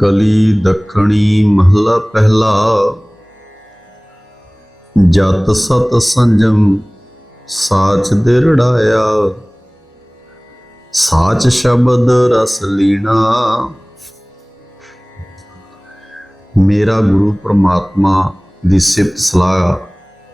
ਕਲੀ ਦੱਖਣੀ ਮਹਲਾ ਪਹਿਲਾ। ਜਤ ਸਤ ਸੰਜਮ ਸਾਚ ਦਿਰੜਾਇਆ। ਸਾਚ ਸ਼ਬਦ ਰਸ ਲੀਣਾ। ਮੇਰਾ ਗੁਰੂ ਪ੍ਰਮਾਤਮਾ ਦੀ ਸਿਫਤ ਸਲਾਹ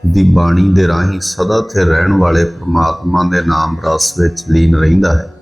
ਦੀ ਬਾਣੀ ਦੇ ਰਾਹੀਂ ਸਦਾ ਤੇ ਰਹਿਣ ਵਾਲੇ ਪ੍ਰਮਾਤਮਾ ਦੇ ਨਾਮ ਰਸ ਵਿੱਚ ਲੀਨ ਰਹਿੰਦਾ ਹੈ।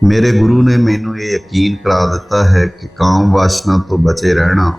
ਮੇਰੇ ਗੁਰੂ ਨੇ ਮੈਨੂੰ ਇਹ ਯਕੀਨ ਕਰਾ ਦਿੱਤਾ ਹੈ ਕਿ ਕਾਮ ਵਾਸਨਾ ਤੋਂ ਬਚੇ ਰਹਿਣਾ,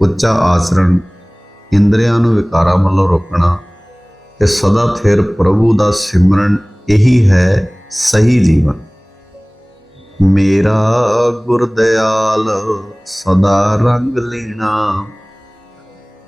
ਉੱਚਾ ਆਚਰਣ ਇੰਦਰੀਆਂ ਨੂੰ ਵਿਕਾਰਾਂ ਵੱਲੋਂ ਰੋਕਣਾ ਤੇ ਸਦਾ ਥਿਰ ਪ੍ਰਭੂ ਦਾ ਸਿਮਰਨ ਇਹੀ ਹੈ ਸਹੀ ਜੀਵਨ। ਮੇਰਾ ਗੁਰਦਿਆਲ ਸਦਾ ਰੰਗ ਲੀਣਾ,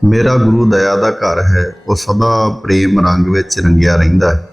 ਮੇਰਾ ਗੁਰੂ ਦਇਆ ਦਾ ਘਰ ਹੈ, ਉਹ ਸਦਾ ਪ੍ਰੇਮ ਰੰਗ ਵਿੱਚ ਰੰਗਿਆ ਰਹਿੰਦਾ ਹੈ।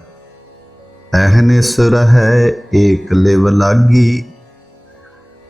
ਅਹਨਿਸ ਰਹੈ ਏਕ ਲਿਵ ਲਾਗੀ।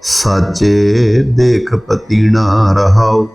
ਸਾਚੇ ਦੇਖ ਪਤੀਣਾ ਰਹਾਉ।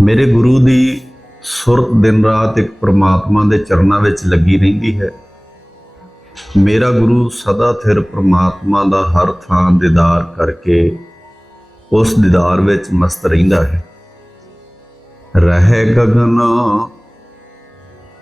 ਮੇਰੇ ਗੁਰੂ ਦੀ ਸੁਰਤ ਦਿਨ ਰਾਤ ਇੱਕ ਪ੍ਰਮਾਤਮਾ ਦੇ ਚਰਨਾਂ ਵਿੱਚ ਲੱਗੀ ਰਹਿੰਦੀ ਹੈ। ਮੇਰਾ ਗੁਰੂ ਸਦਾ ਥਿਰ ਪ੍ਰਮਾਤਮਾ ਦਾ ਹਰ ਥਾਂ ਦੀਦਾਰ ਕਰਕੇ ਉਸ ਦੀਦਾਰ ਵਿੱਚ ਮਸਤ ਰਹਿੰਦਾ ਹੈ। ਰਹਿ ਗਗਨ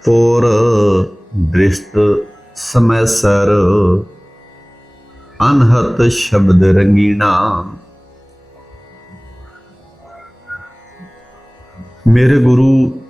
ਤੋਰ ਦ੍ਰਿਸ਼ਟ ਸਮੈਸਰ ਅਨਹਤ ਸ਼ਬਦ ਰੰਗੀਣਾ ਮੇਰੇ ਗੁਰੂ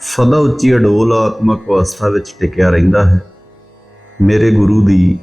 ਸਦਾ ਉੱਚੀ ਅਡੋਲ ਆਤਮਕ ਅਵਸਥਾ ਵਿੱਚ ਟਿਕਿਆ ਰਹਿੰਦਾ ਹੈ। ਮੇਰੇ ਗੁਰੂ ਦੀ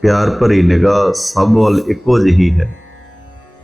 ਪਿਆਰ ਭਰੀ ਨਿਗਾਹ ਸਭ ਵੱਲ ਇੱਕੋ ਜਿਹੀ ਹੈ।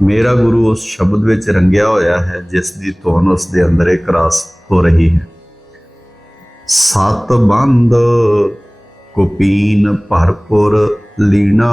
ਮੇਰਾ ਗੁਰੂ ਉਸ ਸ਼ਬਦ ਵਿੱਚ ਰੰਗਿਆ ਹੋਇਆ ਹੈ, ਜਿਸ ਦੀ ਧੁਨ ਉਸ ਦੇ ਅੰਦਰ ਇੱਕ ਹੋ ਰਹੀ ਹੈ। ਸਤ ਬੰਦ, ਕੁਪੀਨ ਭਰਪੁਰ ਲੀਣਾ,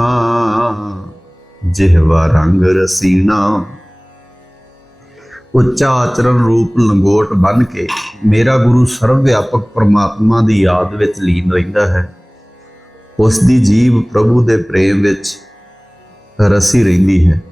ਜਿਹਵਾ ਰੰਗ ਰਸੀਣਾ ਉੱਚਾ ਆਚਰਣ ਰੂਪ ਲੰਗੋਟ ਬਨ ਕੇ ਮੇਰਾ ਗੁਰੂ ਸਰਵ ਵਿਆਪਕ ਪ੍ਰਮਾਤਮਾ ਦੀ ਯਾਦ ਵਿੱਚ ਲੀਨ ਰਹਿੰਦਾ ਹੈ। ਉਸ ਦੀ ਜੀਵ ਪ੍ਰਭੂ ਦੇ ਪ੍ਰੇਮ ਵਿੱਚ ਰਸੀ ਰਹਿੰਦੀ ਹੈ।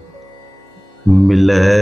ਮਿਲੈ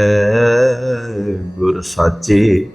ਗੁਰ ਸਾਚੇ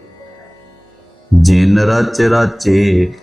ਜਿਨ ਰਚ ਰਾਚੇ,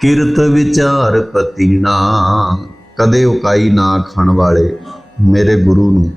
ਕਿਰਤ ਵਿਚਾਰ ਪਤੀਨਾ ਕਦੇ ਉਕਾਈ ਨਾ ਖਾਣ ਵਾਲੇ ਮੇਰੇ ਗੁਰੂ ਨੂੰ।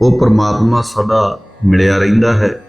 ਉਹ ਪ੍ਰਮਾਤਮਾ ਸਦਾ ਮਿਲਿਆ ਰਹਿੰਦਾ ਹੈ।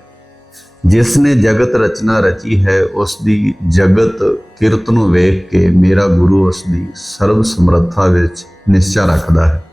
ਜਿਸ ਨੇ ਜਗਤ ਰਚਨਾ ਰਚੀ ਹੈ, ਉਸ ਦੀ ਜਗਤ ਕਿਰਤ ਨੂੰ ਵੇਖ ਕੇ ਮੇਰਾ ਗੁਰੂ ਉਸ ਦੀ ਸਰਬ ਸਮਰੱਥਾ ਵਿੱਚ ਨਿਸ਼ਚਾ ਰੱਖਦਾ ਹੈ।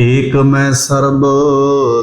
ਏਕ ਮੈਂ ਸਰਬ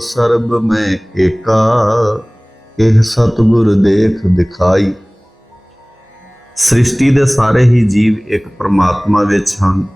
ਸਰਬ ਮੈਂ ਏਕਾ। ਇਹ ਸਤਿਗੁਰ ਦੇਖ ਦਿਖਾਈ। ਸ੍ਰਿਸ਼ਟੀ ਦੇ ਸਾਰੇ ਹੀ ਜੀਵ ਇੱਕ ਪਰਮਾਤਮਾ ਵਿੱਚ ਹਨ।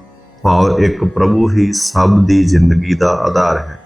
ਭਾਵ ਇੱਕ ਪ੍ਰਭੂ ਹੀ ਸਭ ਦੀ ਜ਼ਿੰਦਗੀ ਦਾ ਆਧਾਰ ਹੈ।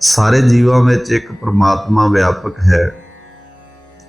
ਸਾਰੇ ਜੀਵਾਂ ਵਿੱਚ ਇੱਕ ਪਰਮਾਤਮਾ ਵਿਆਪਕ ਹੈ।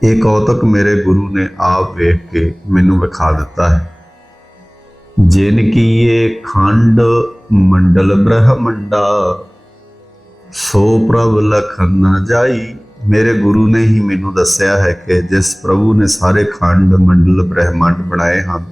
ਇਹ ਕੌਤਕ ਮੇਰੇ ਗੁਰੂ ਨੇ ਆਪ ਵੇਖ ਕੇ ਮੈਨੂੰ ਵਿਖਾ ਦਿੱਤਾ ਹੈ। ਜਿਨ ਕੀਏ ਖੰਡ ਮੰਡਲ ਬ੍ਰਹਮੰਡਾ, ਸੋ ਪ੍ਰਭ ਲਖਨ ਨਾ ਜਾਈ। ਮੇਰੇ ਗੁਰੂ ਨੇ ਹੀ ਮੈਨੂੰ ਦੱਸਿਆ ਹੈ ਕਿ ਜਿਸ ਪ੍ਰਭੂ ਨੇ ਸਾਰੇ ਖੰਡ, ਮੰਡਲ, ਬ੍ਰਹਿਮੰਡ ਬਣਾਏ ਹਨ,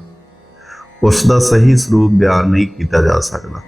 ਉਸ ਦਾ ਸਹੀ ਸਰੂਪ ਬਿਆਨ ਨਹੀਂ ਕੀਤਾ ਜਾ ਸਕਦਾ।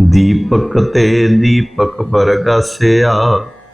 ਦੀਪਕ ਤੇ ਦੀਪਕ ਪਰਗਾਸਿਆ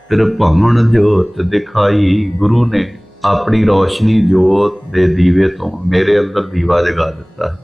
ਫਿਰ ਭਵਨ ਜੋਤ ਦਿਖਾਈ। ਗੁਰੂ ਨੇ ਆਪਣੀ ਰੋਸ਼ਨੀ ਜੋਤ ਦੇ ਦੀਵੇ ਤੋਂ ਮੇਰੇ ਅੰਦਰ ਦੀਵਾ ਜਗਾ ਦਿੱਤਾ ਹੈ।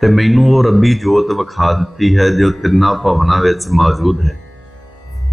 ਤੇ ਮੈਨੂੰ ਉਹ ਰੱਬੀ ਜੋਤ ਵਿਖਾ ਦਿੱਤੀ ਹੈ, ਜੋ ਤਿੰਨਾਂ ਭਵਨਾਂ ਵਿੱਚ ਮੌਜੂਦ ਹੈ।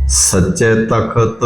ਸੱਚੇ ਤਖਤ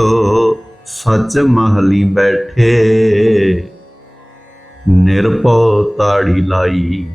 ਸੱਚ ਮਹਲੀ ਬੈਠੇ। ਨਿਰਭਉ ਤਾੜੀ ਲਾਈ।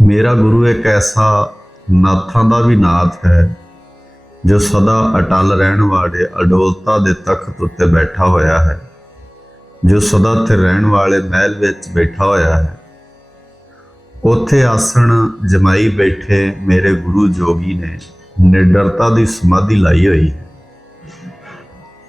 ਮੇਰਾ ਗੁਰੂ ਇੱਕ ਐਸਾ ਨਾਥਾਂ ਦਾ ਵੀ ਨਾਥ ਹੈ, ਜੋ ਸਦਾ ਅਟਲ ਰਹਿਣ ਵਾਲੇ ਅਡੋਲਤਾ ਦੇ ਤਖਤ ਉੱਤੇ ਬੈਠਾ ਹੋਇਆ ਹੈ, ਜੋ ਸਦਾ ਤੇ ਰਹਿਣ ਵਾਲੇ ਮਹਿਲ ਵਿੱਚ ਬੈਠਾ ਹੋਇਆ ਹੈ। ਉੱਥੇ ਆਸਣ ਜਮਾਈ ਬੈਠੇ ਮੇਰੇ ਗੁਰੂ ਜੋਗੀ ਨੇ। ਨਿਡਰਤਾ ਦੀ ਸਮਾਧੀ ਲਾਈ ਹੋਈ। ਹੈ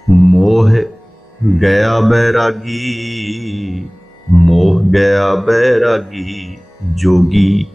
ਮੋਹ ਗਿਆ ਬੈਰਾਗੀ, ਮੋਹ ਗਿਆ ਬੈਰਾਗੀ, ਜੋਗੀ।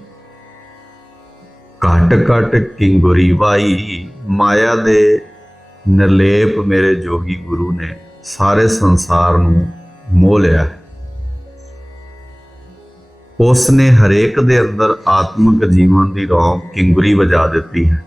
ਘਟ ਘਟ ਕਿੰਗੁਰੀ ਵਾਈ, ਮਾਇਆ ਦੇ ਨਿਰਲੇਪ ਮੇਰੇ ਜੋਗੀ ਗੁਰੂ ਨੇ ਸਾਰੇ ਸੰਸਾਰ ਨੂੰ ਮੋਹ ਲਿਆ। ਹੈ ਉਸ ਨੇ ਹਰੇਕ ਦੇ ਅੰਦਰ ਆਤਮਿਕ ਜੀਵਨ ਦੀ ਰੌਂਕ ਕਿੰਗੁਰੀ ਵਜਾ ਦਿੱਤੀ ਹੈ।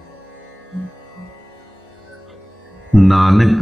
ਨਾਨਕ,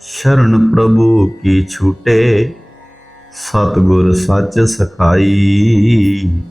ਸ਼ਰਨ ਪ੍ਰਭੂ ਕੀ ਛੂਟੇ? ਸਤਗੁਰ ਸੱਚ ਸਖਾਈ।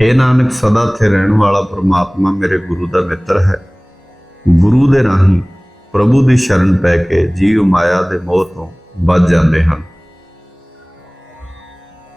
हे ਨਾਨਕ, ਸਦਾ ਥੇ ਰਹਿਣ ਵਾਲਾ ਪ੍ਰਮਾਤਮਾ ਮੇਰੇ ਗੁਰੂ ਦਾ ਮਿੱਤਰ ਹੈ। ਗੁਰੂ ਦੇ ਰਾਹੀਂ ਪ੍ਰਭੂ ਦੀ ਸ਼ਰਨ ਪੈ ਕੇ ਜੀਵ ਮਾਇਆ ਦੇ ਮੋਹ ਤੋਂ ਬਚ ਜਾਂਦੇ ਹਨ।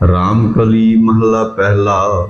ਰਾਮ ਕਲੀ ਮਹੱਲਾ ਪਹਿਲਾ,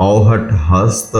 ਔਹਟ ਹਸਤ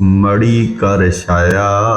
ਮੜੀ ਕਰ ਛਾਇਆ।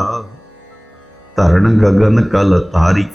ਧਰਨ ਗਗਨ ਕਲ ਤਾਰੀ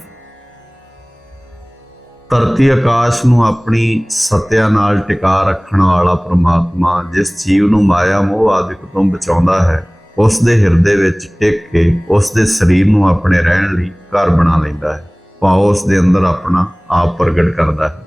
ਧਰਤੀ ਆਕਾਸ਼ ਨੂੰ ਆਪਣੀ ਸਤਿਆ ਨਾਲ ਟਿਕਾ ਰੱਖਣ ਵਾਲਾ ਪ੍ਰਮਾਤਮਾ ਜਿਸ ਜੀਵ ਨੂੰ ਮਾਇਆ ਮੋਹ ਆਦਿਕ ਤੋਂ ਬਚਾਉਂਦਾ ਹੈ ਉਸ ਦੇ ਹਿਰਦੇ ਵਿੱਚ ਟਿਕ ਕੇ ਉਸ ਦੇ ਸਰੀਰ ਨੂੰ ਆਪਣੇ ਰਹਿਣ ਲਈ ਘਰ ਬਣਾ ਲੈਂਦਾ ਹੈ। ਭਾਵ ਉਸ ਦੇ ਅੰਦਰ ਆਪਣਾ ਆਪ ਪ੍ਰਗਟ ਕਰਦਾ ਹੈ।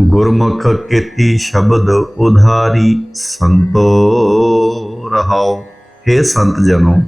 ਗੁਰਮੁਖ ਕੀਤੀ ਸ਼ਬਦ ਉਧਾਰੀ, ਸੰਤੋ ਰਹਾਓ। हे ਸੰਤ ਜਨੋ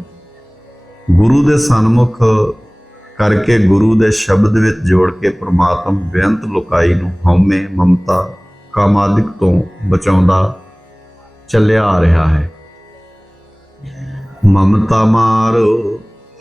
ਗੁਰੂ ਦੇ ਸਨਮੁਖ ਕਰਕੇ ਗੁਰੂ ਦੇ ਸ਼ਬਦ ਵਿੱਚ ਜੋੜ ਕੇ ਪ੍ਰਮਾਤਮ ਬੇਅੰਤ ਲੁਕਾਈ ਨੂੰ ਹਉਮੈ, ਮਮਤਾ, ਕਾਮਾਦਿਕ ਤੋਂ ਬਚਾਉਂਦਾ ਚੱਲਿਆ ਆ ਰਿਹਾ ਹੈ। ਮਮਤਾ ਮਾਰ,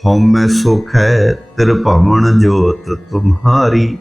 ਹਉਮੈ ਸੁਖ ਹੈ ਤਿਰ ਭਵਨ ਜੋਤ ਤੁਮਹਾਰੀ।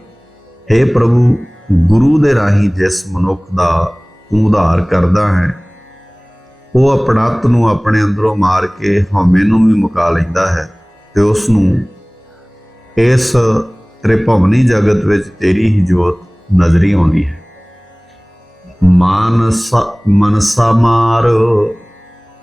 हे ਪ੍ਰਭੂ, ਗੁਰੂ ਦੇ ਰਾਹੀਂ ਜਿਸ ਮਨੁੱਖ ਦਾ ਤੂੰ ਉਧਾਰ ਕਰਦਾ ਹੈ ਉਹ ਆਪਣਤ ਨੂੰ ਆਪਣੇ ਅੰਦਰੋਂ ਮਾਰ ਕੇ ਹਉਮੈ ਨੂੰ ਵੀ ਮੁਕਾ ਲੈਂਦਾ ਹੈ ਤੇ ਉਸ ਨੂੰ ਇਸ ਤ੍ਰਿਭਵਨੀ ਜਗਤ ਵਿੱਚ ਤੇਰੀ ਹੀ ਜੋਤ ਨਜ਼ਰੀ ਆਉਂਦੀ ਹੈ। ਮਾਨਸ, ਮਨਸਾ ਮਾਰ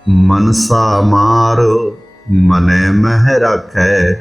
ਮਨਸਾ ਮਾਰ, ਮਨੇ ਮਹਿ ਰੱਖੈ,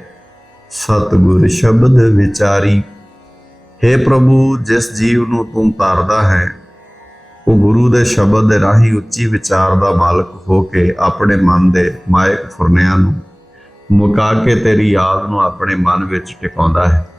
ਸਤਿਗੁਰ ਸ਼ਬਦ ਵਿਚਾਰੀ। हे ਪ੍ਰਭੂ, ਜਿਸ ਜੀਵ ਨੂੰ ਤੂੰ ਤਾਰਦਾ ਹੈ ਉਹ ਗੁਰੂ ਦੇ ਸ਼ਬਦ ਦੇ ਰਾਹੀਂ ਉੱਚੀ ਵਿਚਾਰ ਦਾ ਮਾਲਕ ਹੋ ਕੇ ਆਪਣੇ ਮਨ ਦੇ ਮਾਇਕ ਫੁਰਨਿਆਂ ਨੂੰ ਮੁਕਾ ਕੇ ਤੇਰੀ ਯਾਦ ਨੂੰ ਆਪਣੇ ਮਨ ਵਿੱਚ ਟਿਕਾਉਂਦਾ ਹੈ।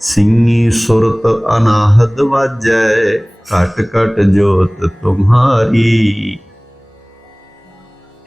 ਸਿੰਘੀ ਸੁਰਤ ਅਨਾਹਦ ਵਾਜੈ, ਘਟ ਘਟ ਜੋਤ ਤੁਮਹਾਰੀ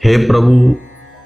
हे ਪ੍ਰਭੂ,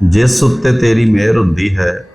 ਜਿਸ ਉੱਤੇ ਤੇਰੀ ਮਿਹਰ ਹੁੰਦੀ ਹੈ,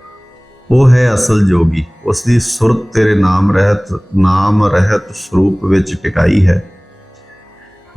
ਉਹ ਹੈ ਅਸਲ ਜੋਗੀ। ਉਸ ਦੀ ਸੁਰਤ ਤੇਰੇ ਨਾਮ ਰਹਿਤ ਨਾਮ ਰਹਿਤ ਸਰੂਪ ਵਿੱਚ ਟਿਕਾਈ ਹੈ।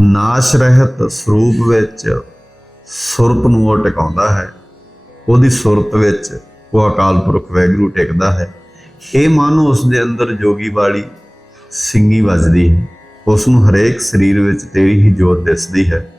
ਨਾਸ਼ ਰਹਿਤ ਸਰੂਪ ਵਿੱਚ ਸੁਰਤ ਨੂੰ ਉਹ ਟਿਕਾਉਂਦਾ ਹੈ। ਉਹਦੀ ਸੁਰਤ ਵਿੱਚ ਉਹ ਅਕਾਲ ਪੁਰਖ ਵੈਗਰੂ ਟਿਕਦਾ ਹੈ। ਇਹ ਮਨ ਉਸ ਦੇ ਅੰਦਰ ਜੋਗੀ ਵਾਲੀ ਸਿੰਗੀ ਵੱਜਦੀ ਹੈ। ਉਸ ਨੂੰ ਹਰੇਕ ਸਰੀਰ ਵਿੱਚ ਤੇਰੀ ਹੀ ਜੋਤ ਦਿਸਦੀ ਹੈ।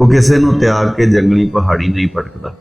ਉਹ ਕਿਸੇ ਨੂੰ ਤਿਆਗ ਕੇ ਜੰਗਲੀ ਪਹਾੜੀ ਨਹੀਂ ਭਟਕਦਾ।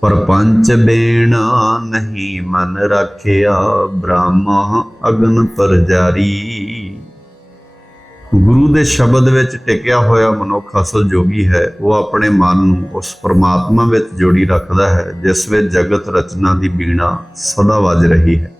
ਪਰਪੰਚ ਬੇਣਾ ਨਹੀਂ ਮਨ ਰੱਖਿਆ, ਬ੍ਰਹਮਾ ਅਗਨ ਪਰ ਜਾਰੀ ਗੁਰੂ ਦੇ ਸ਼ਬਦ ਵਿੱਚ ਟਿਕਿਆ ਹੋਇਆ ਮਨੁੱਖ ਅਸਲ ਜੋਗੀ ਹੈ, ਉਹ ਆਪਣੇ ਮਨ ਨੂੰ ਉਸ ਪਰਮਾਤਮਾ ਵਿੱਚ ਜੋੜੀ ਰੱਖਦਾ ਹੈ, ਜਿਸ ਵਿੱਚ ਜਗਤ ਰਚਨਾ ਦੀ ਬੀਣਾ ਸਦਾ ਵੱਜ ਰਹੀ ਹੈ।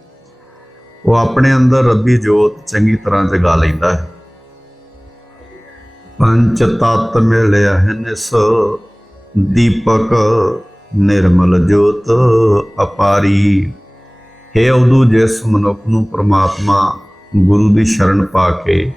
ਉਹ ਆਪਣੇ ਅੰਦਰ ਰੱਬੀ ਜੋਤ ਚੰਗੀ ਤਰ੍ਹਾਂ ਜਗਾ ਲੈਂਦਾ ਹੈ। ਪੰਚ ਤਤ ਮਿਲਿਆ ਹੈ ਦੀਪਕ ਨਿਰਮਲ ਜੋਤ ਅਪਾਰੀ। ਹੈ ਉਦੂ ਜਿਸ ਮਨੁੱਖ ਨੂੰ ਪਰਮਾਤਮਾ ਗੁਰੂ ਦੀ ਸ਼ਰਨ ਪਾ ਕੇ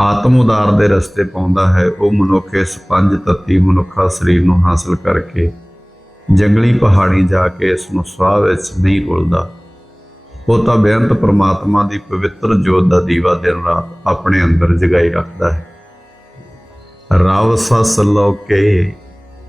ਆਤਮ ਉਦਾਰ ਦੇ ਰਸਤੇ ਪਾਉਂਦਾ ਹੈ, ਉਹ ਮਨੁੱਖ ਇਸ ਪੰਜ ਤੱਤੀ ਮਨੁੱਖਾ ਸਰੀਰ ਨੂੰ ਹਾਸਲ ਕਰਕੇ ਜੰਗਲੀ ਪਹਾੜੀ ਜਾ ਕੇ ਇਸ ਨੂੰ ਸਵਾਹ ਵਿੱਚ ਨਹੀਂ ਰੁਲਦਾ ਉਹ ਤਾਂ ਬੇਅੰਤ ਪ੍ਰਮਾਤਮਾ ਦੀ ਪਵਿੱਤਰ ਜੋਤ ਦਾ ਦੀਵਾ ਦਿਨ ਰਾਤ ਆਪਣੇ ਅੰਦਰ ਜਗਾਈ ਰੱਖਦਾ ਹੈ। ਰਾਵ ਸਸ ਲੋਕੇ,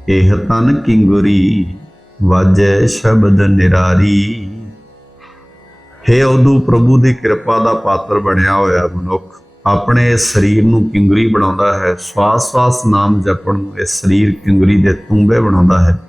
ਇਹ ਤਨ ਕਿੰਗੁਰੀ, ਵਾਜੈ ਸ਼ਬਦ ਨਿਰਾਰੀ। ਹੇ ਉਦੂ ਪ੍ਰਭੂ ਦੀ ਕਿਰਪਾ ਦਾ ਪਾਤਰ ਬਣਿਆ ਹੋਇਆ ਮਨੁੱਖ ਆਪਣੇ ਸਰੀਰ ਨੂੰ ਕਿੰਗਰੀ ਬਣਾਉਂਦਾ ਹੈ ਸਵਾਸ ਸਵਾਸ ਨਾਮ ਜਪਣ ਨੂੰ ਇਹ ਸਰੀਰ ਕਿੰਗਰੀ ਦੇ ਤੂੰਬੇ ਬਣਾਉਂਦਾ ਹੈ।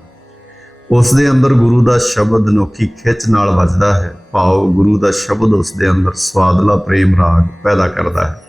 ਉਸ ਦੇ ਅੰਦਰ ਗੁਰੂ ਦਾ ਸ਼ਬਦ ਨੋਖੀ ਖਿੱਚ ਨਾਲ ਵੱਜਦਾ ਹੈ। ਭਾਵ ਗੁਰੂ ਦਾ ਸ਼ਬਦ ਉਸ ਦੇ ਅੰਦਰ ਸਵਾਦਲਾ ਪ੍ਰੇਮ ਰਾਗ ਪੈਦਾ ਕਰਦਾ ਹੈ।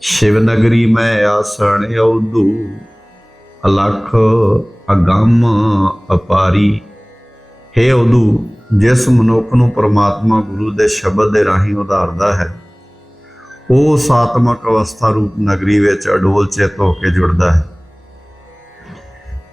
ਸ਼ਿਵ ਨਗਰੀ ਮੈਂ ਆਸਣ ਉਦੂ ਅਲਖ ਅਗੰਮ ਅਪਾਰੀ। ਹੈ ਉਦੂ ਜਿਸ ਮਨੁੱਖ ਨੂੰ ਪ੍ਰਮਾਤਮਾ ਗੁਰੂ ਦੇ ਸ਼ਬਦ ਦੇ ਰਾਹੀਂ ਉਧਾਰਦਾ ਹੈ ਉਹ ਸਾਤਮਕ ਅਵਸਥਾ ਰੂਪ ਨਗਰੀ ਵਿੱਚ ਅਡੋਲ ਚਿਤ ਹੋ ਕੇ ਜੁੜਦਾ ਹੈ।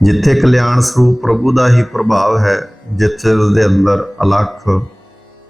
ਜਿੱਥੇ ਕਲਿਆਣ ਸਰੂਪ ਪ੍ਰਭੂ ਦਾ ਹੀ ਪ੍ਰਭਾਵ ਹੈ, ਜਿੱਥੇ ਦੇ ਅੰਦਰ ਅਲਖ,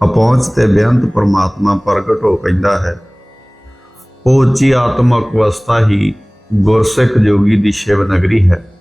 ਅਪਹੁੰਚ ਤੇ ਬੇਅੰਤ ਪ੍ਰਮਾਤਮਾ ਪ੍ਰਗਟ ਹੋ ਪੈਂਦਾ ਹੈ। ਉਹ ਉੱਚੀ ਆਤਮਕ ਅਵਸਥਾ ਹੀ ਗੁਰਸਿੱਖ ਜੋਗੀ ਦੀ ਸ਼ਿਵ ਨਗਰੀ ਹੈ।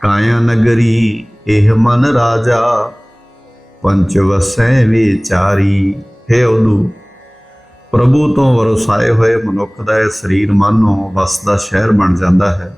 ਕਾਇਆ ਨਗਰੀ, ਇਹ ਮਨ ਰਾਜਾ ਪੰਚ ਵਸੈ ਵਿਚਾਰੀ, ਹੈ ਉਦੂ ਪ੍ਰਭੂ ਤੋਂ ਵਰਸਾਏ ਹੋਏ ਮਨੁੱਖ ਦਾ ਇਹ ਸਰੀਰ ਮਨੋਂ ਵਸਦਾ ਸ਼ਹਿਰ ਬਣ ਜਾਂਦਾ ਹੈ,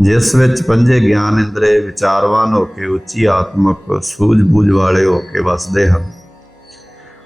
ਜਿਸ ਵਿੱਚ ਪੰਜੇ ਗਿਆਨ ਇੰਦਰੇ ਵਿਚਾਰਵਾਨ ਹੋ ਕੇ ਉੱਚੀ ਆਤਮਕ ਸੂਝ-ਬੂਝ ਵਾਲੇ ਹੋ ਕੇ ਵਸਦੇ ਹਨ।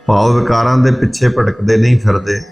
ਭਾਵ ਵਿਕਾਰਾਂ ਦੇ ਪਿੱਛੇ ਭਟਕਦੇ ਨਹੀਂ ਫਿਰਦੇ।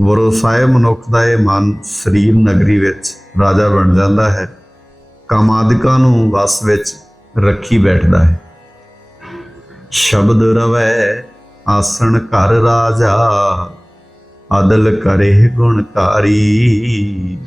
ਵਰੋਸਾਏ ਮਨੁੱਖ ਦਾ ਇਹ ਮਨ ਸਰੀਰ ਨਗਰੀ ਵਿੱਚ ਰਾਜਾ ਬਣ ਜਾਂਦਾ ਹੈ। ਕਾਮਾਦਿਕਾਂ ਨੂੰ ਵਸ ਵਿੱਚ ਰੱਖੀ ਬੈਠਦਾ ਹੈ। ਸ਼ਬਦ ਰਵੈ ਆਸਣ ਘਰ ਰਾਜਾ ਅਦਲ ਕਰੇ ਗੁਣਕਾਰੀ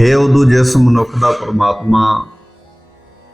ਹੈ ਉਦੋਂ ਜਿਸ ਮਨੁੱਖ ਦਾ ਪ੍ਰਮਾਤਮਾ,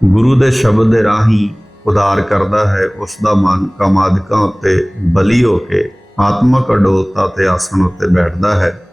ਗੁਰੂ ਦੇ ਸ਼ਬਦ ਦੇ ਰਾਹੀਂ ਉਦਾਰ ਕਰਦਾ ਹੈ ਉਸ ਦਾ ਮਨ ਕਾਮਾਦਿਕਾਂ ਉੱਤੇ ਬਲੀ ਹੋ ਕੇ ਆਤਮਕ ਅਡੋਲਤਾ ਤੇ ਆਸਣ ਉੱਤੇ ਬੈਠਦਾ ਹੈ।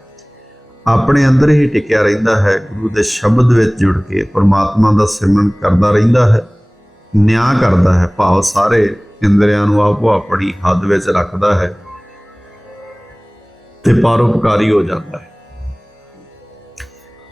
ਆਪਣੇ ਅੰਦਰ ਹੀ ਟਿਕਿਆ ਰਹਿੰਦਾ ਹੈ, ਗੁਰੂ ਦੇ ਸ਼ਬਦ ਵਿੱਚ ਜੁੜ ਕੇ ਪਰਮਾਤਮਾ ਦਾ ਸਿਮਰਨ ਕਰਦਾ ਰਹਿੰਦਾ ਹੈ। ਨਿਆਂ ਕਰਦਾ ਹੈ, ਭਾਵ ਸਾਰੇ ਇੰਦਰੀਆਂ ਨੂੰ ਆਪੋ ਆਪਣੀ ਹੱਦ ਵਿੱਚ ਰੱਖਦਾ ਹੈ ਤੇ ਪਰਉਪਕਾਰੀ ਹੋ ਜਾਂਦਾ ਹੈ।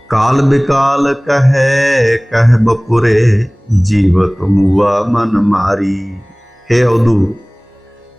ਕਾਲ ਬਿਕਾਲ ਕਹੈ, ਕਹਿ ਬਪੁਰੇ, ਜੀਵਤ ਮੂਆ ਮਨ ਮਾਰੀ। ਹੈ ਉਦੂ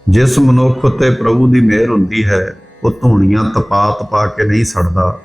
ਜਿਸ ਮਨੁੱਖ ਉਤੇ ਪ੍ਰਭੂ ਦੀ ਮਿਹਰ ਹੁੰਦੀ ਹੈ, ਉਹ ਧੂਣੀਆਂ ਤਪਾ ਤਪਾ ਕੇ ਨਹੀਂ ਸੜਦਾ।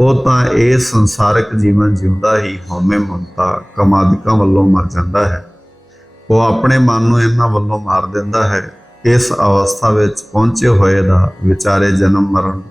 ਉਹ ਤਾਂ ਇਹ ਸੰਸਾਰਿਕ ਜੀਵਨ ਜਿਉਂਦਾ ਹੀ ਹਉਮੈ ਮਮਤਾ ਕਮਾਦਿਕਾਂ ਵੱਲੋਂ ਮਰ ਜਾਂਦਾ ਹੈ। ਉਹ ਆਪਣੇ ਮਨ ਨੂੰ ਇਹਨਾਂ ਵੱਲੋਂ ਮਾਰ ਦਿੰਦਾ ਹੈ। ਇਸ ਅਵਸਥਾ ਵਿੱਚ ਪਹੁੰਚੇ ਹੋਏ ਦਾ ਵਿਚਾਰੇ ਜਨਮ ਮਰਨ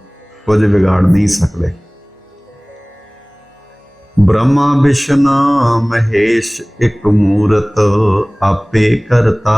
ਕੁਝ ਵਿਗਾੜ ਨਹੀਂ ਸਕਦੇ। ਬ੍ਰਹਮਾ ਵਿਸ਼ਨਾ ਮਹੇਸ਼ ਇੱਕ ਮੂਰਤ ਆਪੇ ਕਰਤਾ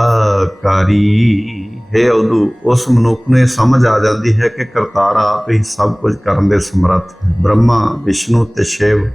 ਕਾਰੀ। ਹੈ ਉਦੂ, ਉਸ ਮਨੁੱਖ ਨੂੰ ਇਹ ਸਮਝ ਆ ਜਾਂਦੀ ਹੈ ਕਿ ਕਰਤਾਰ ਆਪ ਹੀ ਸਭ ਕੁਝ ਕਰਨ ਦੇ ਸਮਰੱਥ ਹੈ। ਬ੍ਰਹਮਾ ਵਿਸ਼ਨੂੰ ਤੇ ਸ਼ਿਵ,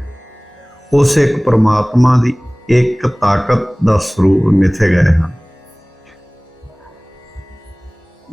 ਉਸ ਇੱਕ ਪਰਮਾਤਮਾ ਦੀ ਇੱਕ ਤਾਕਤ ਦਾ ਸਰੂਪ ਮਿਥੇ ਗਏ ਹਨ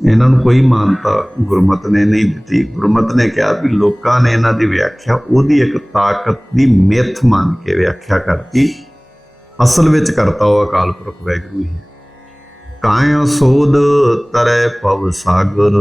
ਇਹਨਾਂ ਨੂੰ ਕੋਈ ਮਾਨਤਾ ਗੁਰਮਤ ਨੇ ਨਹੀਂ ਦਿੱਤੀ। ਗੁਰਮਤ ਨੇ ਕਿਹਾ ਵੀ ਲੋਕਾਂ ਨੇ ਇਹਨਾਂ ਦੀ ਵਿਆਖਿਆ ਉਹਦੀ ਇੱਕ ਤਾਕਤ ਦੀ ਮਿੱਥ ਮੰਨ ਕੇ ਵਿਆਖਿਆ ਕਰਤੀ। ਅਸਲ ਵਿੱਚ ਕਰਤਾ ਉਹ ਅਕਾਲ ਪੁਰਖ ਵੈਗਰੂ ਹੀ ਹੈ। ਕਾਇਆ ਸੋਧ ਤਰੈ ਪਵ ਸਾਗਰ,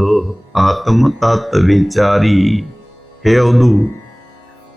ਆਤਮ ਤਤ ਵਿਚਾਰੀ, ਹੈ ਉਦੂ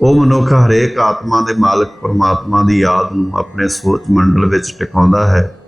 ਉਹ ਮਨੁੱਖ ਹਰੇਕ ਆਤਮਾ ਦੇ ਮਾਲਕ ਪਰਮਾਤਮਾ ਦੀ ਯਾਦ ਨੂੰ ਆਪਣੇ ਸੋਚ ਮੰਡਲ ਵਿੱਚ ਟਿਕਾਉਂਦਾ ਹੈ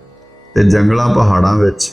ਤੇ ਜੰਗਲਾਂ ਪਹਾੜਾਂ ਵਿੱਚ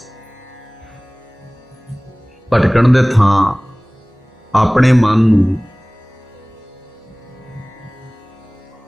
ਭਟਕਣ ਦੇ ਥਾਂ ਆਪਣੇ ਮਨ ਨੂੰ,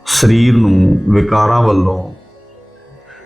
ਸਰੀਰ ਨੂੰ ਵਿਕਾਰਾਂ ਵੱਲੋਂ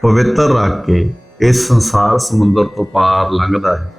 ਪਵਿੱਤਰ ਰੱਖ ਕੇ ਇਸ ਸੰਸਾਰ ਸਮੁੰਦਰ ਤੋਂ ਪਾਰ ਲੰਘਦਾ ਹੈ।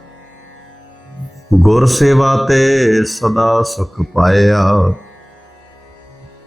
ਗੁਰ ਸੇਵਾ ਤੇ ਸਦਾ ਸੁਖ ਪਾਇਆ।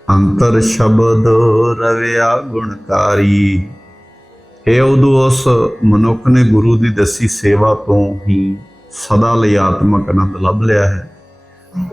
ਅੰਤਰ ਸ਼ਬਦ ਰਵਿਆ ਗੁਣਕਾਰੀ। ਇਹ ਉਦੋਂ ਉਸ ਮਨੁੱਖ ਨੇ ਗੁਰੂ ਦੀ ਦਸੀ ਸੇਵਾ ਤੋਂ ਹੀ ਸਦਾ ਲਈ ਆਤਮਕ ਆਨੰਦ ਲੱਭ ਲਿਆ ਹੈ।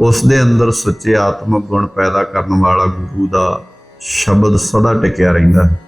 ਉਸ ਦੇ ਅੰਦਰ ਸੱਚੇ ਆਤਮਕ ਗੁਣ ਪੈਦਾ ਕਰਨ ਵਾਲਾ ਗੁਰੂ ਦਾ ਸ਼ਬਦ ਸਦਾ ਟਿਕਿਆ ਰਹਿੰਦਾ ਹੈ।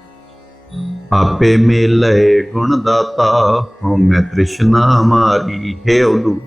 ਆਪੇ ਮੇਲੇ ਗੁਣ ਦਾਤਾ ਹਉਮੈ ਤ੍ਰਿਸ਼ਨਾ ਮਾਰੀ। ਹੈ ਉਦੂ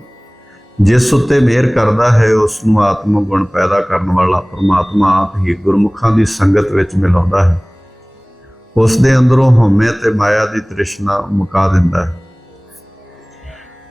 ਜਿਸ ਉੱਤੇ ਮਿਹਰ ਕਰਦਾ ਹੈ ਉਸ ਨੂੰ ਆਤਮਕ ਗੁਣ ਪੈਦਾ ਕਰਨ ਵਾਲਾ ਪ੍ਰਮਾਤਮਾ ਆਪ ਹੀ ਗੁਰਮੁਖਾਂ ਦੀ ਸੰਗਤ ਵਿੱਚ ਮਿਲਾਉਂਦਾ ਹੈ। ਉਸ ਦੇ ਅੰਦਰੋਂ ਹਉਮੈ ਤੇ ਮਾਇਆ ਦੀ ਤ੍ਰਿਸ਼ਨਾ ਮੁਕਾ ਦਿੰਦਾ ਹੈ।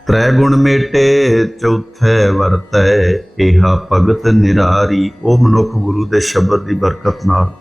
ਤ੍ਰੈ ਗੁਣ ਮੇਟੇ, ਚੌਥੇ ਵਰਤੈ ਇਹਾ ਭਗਤ ਨਿਰਾਰੀ, ਉਹ ਮਨੁੱਖ ਗੁਰੂ ਦੇ ਸ਼ਬਦ ਦੀ ਬਰਕਤ ਨਾਲ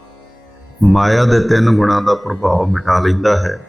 ਮਾਇਆ ਦੇ ਤਿੰਨ ਗੁਣਾਂ ਦਾ ਪ੍ਰਭਾਵ ਮਿਟਾ ਲੈਂਦਾ ਹੈ।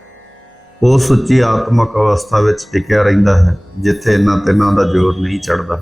ਉਹ ਸੁੱਚੀ ਆਤਮਕ ਅਵਸਥਾ ਵਿੱਚ ਟਿਕਿਆ ਰਹਿੰਦਾ ਹੈ, ਜਿੱਥੇ ਇਹਨਾਂ ਤਿੰਨਾਂ ਦਾ ਜ਼ੋਰ ਨਹੀਂ ਚੜਦਾ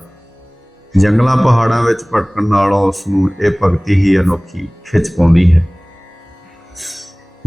ਜੰਗਲਾਂ ਪਹਾੜਾਂ ਵਿੱਚ ਭਟਕਣ ਨਾਲੋਂ ਉਸ ਨੂੰ ਇਹ ਭਗਤੀ ਹੀ ਅਨੋਖੀ ਖਿੱਚ ਪਾਉਂਦੀ ਹੈ।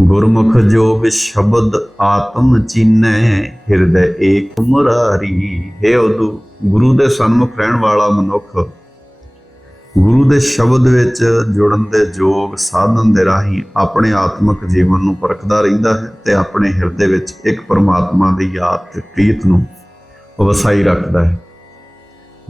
ਗੁਰਮੁਖ ਜੋਗ ਸ਼ਬਦ ਆਤਮ ਚੀਨੈ, ਹਿਰਦੈ ਏਕ ਮੁਰਾਰੀ ਹੈ ਉਦੂ ਗੁਰੂ ਦੇ ਸਨਮੁਖ ਰਹਿਣ ਵਾਲਾ ਮਨੁੱਖ ਗੁਰੂ ਦੇ ਸ਼ਬਦ ਵਿੱਚ ਜੁੜਨ ਦੇ ਯੋਗ ਸਾਧਨ ਦੇ ਰਾਹੀਂ ਆਪਣੇ ਆਤਮਿਕ ਜੀਵਨ ਨੂੰ ਪਰਖਦਾ ਰਹਿੰਦਾ ਹੈ ਤੇ ਆਪਣੇ ਹਿਰਦੇ ਵਿੱਚ ਇੱਕ ਪਰਮਾਤਮਾ ਦੀ ਯਾਦ ਤੇ ਪ੍ਰੀਤ ਨੂੰ ਵਸਾਈ ਰੱਖਦਾ ਹੈ।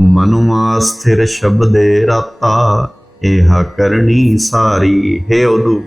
ਮਨੁਆ ਸਥਿਰ ਸ਼ਬਦੇ ਰਾਤਾ ਇਹਾ ਕਰਨੀ ਸਾਰੀ, ਹੈ ਉਦੂ।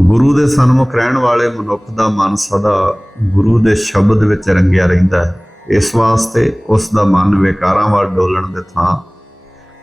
ਗੁਰੂ ਦੇ ਸਨਮੁਖ ਰਹਿਣ ਵਾਲੇ ਮਨੁੱਖ ਦਾ ਮਨ ਸਦਾ ਗੁਰੂ ਦੇ ਸ਼ਬਦ ਵਿੱਚ ਰੰਗਿਆ ਰਹਿੰਦਾ ਹੈ। ਇਸ ਵਾਸਤੇ ਉਸ ਦਾ ਮਨ ਵਿਕਾਰਾਂ ਵੱਲ ਡੋਲਣ ਦੇ ਥਾਂ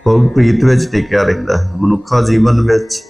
ਭੋਗ ਪ੍ਰੀਤ ਵਿੱਚ ਟਿਕਿਆ ਰਹਿੰਦਾ ਹੈ। ਮਨੁੱਖਾ ਜੀਵਨ ਵਿੱਚ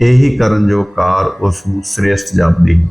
ਇਹੀ ਕਰਨ ਜੋ ਕਾਰ ਉਸ ਨੂੰ ਸ੍ਰੇਸ਼ਟ ਜਾਪਦੀ ਹੈ।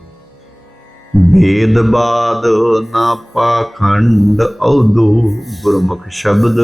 ਨਾ ਪਾਖੰਡ ਔਦੂ, ਗੁਰਮੁਖ ਸ਼ਬਦ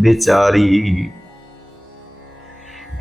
ਵਿਚਾਰੀ।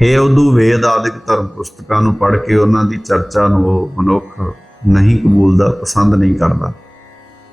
ਹੈ ਉਦੋਂ ਵੇਦ ਆਦਿਕ ਧਰਮ ਪੁਸਤਕਾਂ ਨੂੰ ਪੜ੍ਹ ਕੇ ਉਹਨਾਂ ਦੀ ਚਰਚਾ ਨੂੰ ਉਹ ਮਨੁੱਖ ਨਹੀਂ ਕਬੂਲਦਾ, ਪਸੰਦ ਨਹੀਂ ਕਰਦਾ।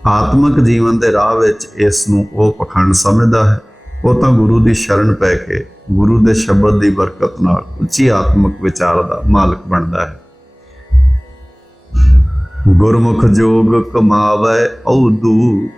ਆਤਮਿਕ ਜੀਵਨ ਦੇ ਰਾਹ ਵਿੱਚ ਇਸ ਨੂੰ ਉਹ ਪਖੰਡ ਸਮਝਦਾ ਹੈ। ਉਹ ਤਾਂ ਗੁਰੂ ਦੀ ਸ਼ਰਨ ਪੈ ਕੇ ਗੁਰੂ ਦੇ ਸ਼ਬਦ ਦੀ ਬਰਕਤ ਨਾਲ ਉੱਚੀ ਆਤਮਿਕ ਵਿਚਾਰ ਦਾ ਮਾਲਕ ਬਣਦਾ ਹੈ। ਗੁਰਮੁਖ ਜੋਗ ਕਮਾਵੇ ਔਦੂ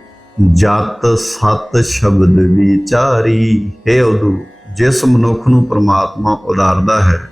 ਜਤ ਸਤ ਸ਼ਬਦ ਵਿਚਾਰੀ, ਹੈ ਉਦੂ ਜਿਸ ਮਨੁੱਖ ਨੂੰ ਪ੍ਰਮਾਤਮਾ ਉਦਾਰਦਾ ਹੈ,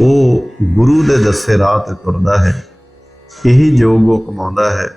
ਉਹ ਗੁਰੂ ਦੇ ਦੱਸੇ ਰਾਹ ਤੇ ਤੁਰਦਾ ਹੈ। ਇਹੀ ਜੋਗ ਉਹ ਕਮਾਉਂਦਾ ਹੈ।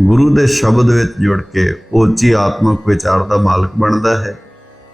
ਗੁਰੂ ਦੇ ਸ਼ਬਦ ਵਿੱਚ ਜੁੜ ਕੇ ਉੱਚੀ ਆਤਮਿਕ ਵਿਚਾਰ ਦਾ ਮਾਲਕ ਬਣਦਾ ਹੈ।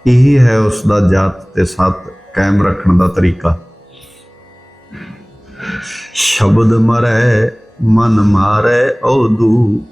ਇਹੀ ਹੈ ਉਸ ਦਾ ਜਤ ਤੇ ਸਤ ਕਾਇਮ ਰੱਖਣ ਦਾ ਤਰੀਕਾ। ਸ਼ਬਦ ਮਰੈ, ਮਨ ਮਾਰੈ ਔਦੂ,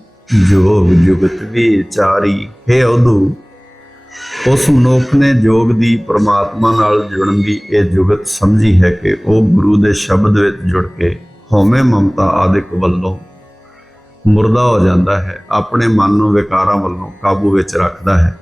ਜੋਗ ਜੁਗਤ ਵਿਚਾਰੀ ਹੈ ਔਦੂ। ਉਸ ਮਨੁੱਖ ਨੇ ਜੋਗ ਦੀ ਪ੍ਰਮਾਤਮਾ ਨਾਲ ਜੁੜਨ ਦੀ ਇਹ ਜੁਗਤ ਸਮਝੀ ਹੈ ਕਿ ਉਹ ਗੁਰੂ ਦੇ ਸ਼ਬਦ ਵਿੱਚ ਜੁੜ ਕੇ ਹਉਮੈ ਮਮਤਾ ਆਦਿਕ ਵੱਲੋਂ ਮੁਰਦਾ ਹੋ ਜਾਂਦਾ ਹੈ, ਆਪਣੇ ਮਨ ਨੂੰ ਵਿਕਾਰਾਂ ਵੱਲੋਂ ਕਾਬੂ ਵਿੱਚ ਰੱਖਦਾ ਹੈ।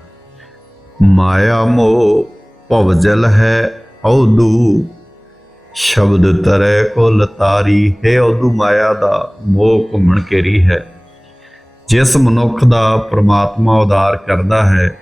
ਮਾਇਆ ਮੋਹ ਭਵਜਲ ਹੈ ਔਦੂ। ਸ਼ਬਦ ਤਰੈ ਕੁਲ ਲਤਾਰੀ ਹੈ ਔਦੂ। ਮਾਇਆ ਦਾ ਮੋਹ ਘੁੰਮਣ ਘੇਰੀ ਹੈ। ਜਿਸ ਮਨੁੱਖ ਦਾ ਪ੍ਰਮਾਤਮਾ ਉਦਾਰ ਕਰਦਾ ਹੈ,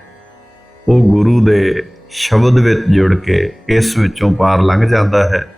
ਉਹ ਗੁਰੂ ਦੇ ਸ਼ਬਦ ਵਿੱਚ ਜੁੜ ਕੇ ਇਸ ਵਿੱਚੋਂ ਪਾਰ ਲੰਘ ਜਾਂਦਾ ਹੈ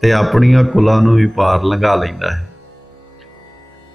ਤੇ ਆਪਣੀਆਂ ਕੁਲਾਂ ਨੂੰ ਵੀ ਪਾਰ ਲੰਘਾ ਲੈਂਦਾ ਹੈ।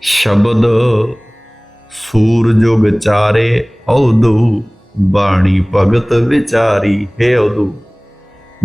ਸ਼ਬਦ ਸੂਰਜ ਵਿਚਾਰੇ ਔਦੂ। ਬਾਣੀ ਭਗਤ ਵਿਚਾਰੀ ਹੈ ਉਦੂ।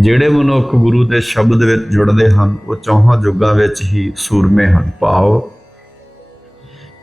ਜਿਹੜੇ ਮਨੁੱਖ ਗੁਰੂ ਦੇ ਸ਼ਬਦ ਵਿੱਚ ਜੁੜਦੇ ਹਨ, ਉਹ ਚੌਹਾਂ ਯੁੱਗਾਂ ਵਿੱਚ ਹੀ ਸੂਰਮੇ ਹਨ। ਪਾਓ,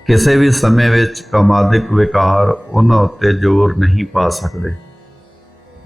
ਕਿਸੇ ਵੀ ਸਮੇਂ ਵਿੱਚ ਕਾਮਾਦਿਕ ਵਿਕਾਰ ਉਹਨਾਂ ਉੱਤੇ ਜ਼ੋਰ ਨਹੀਂ ਪਾ ਸਕਦੇ।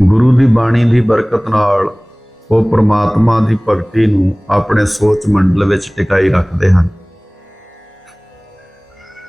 ਗੁਰੂ ਦੀ ਬਾਣੀ ਦੀ ਬਰਕਤ ਨਾਲ ਉਹ ਪ੍ਰਮਾਤਮਾ ਦੀ ਭਗਤੀ ਨੂੰ ਆਪਣੇ ਸੋਚ ਮੰਡਲ ਵਿੱਚ ਟਿਕਾਈ ਰੱਖਦੇ ਹਨ।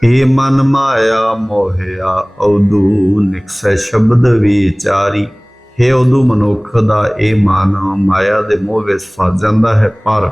ਏ ਮਨ ਮਾਇਆ ਮੋਹਿਆ ਔਦੂ ਨਿਕਸੈ ਸ਼ਬਦ ਵਿਚਾਰੀ। ਹੇ ਔਦੂ ਮਨੁੱਖ ਦਾ ਇਹ ਮਨ ਮਾਇਆ ਦੇ ਮੋਹ ਵਿੱਚ ਫਸ ਜਾਂਦਾ ਹੈ ਪਰ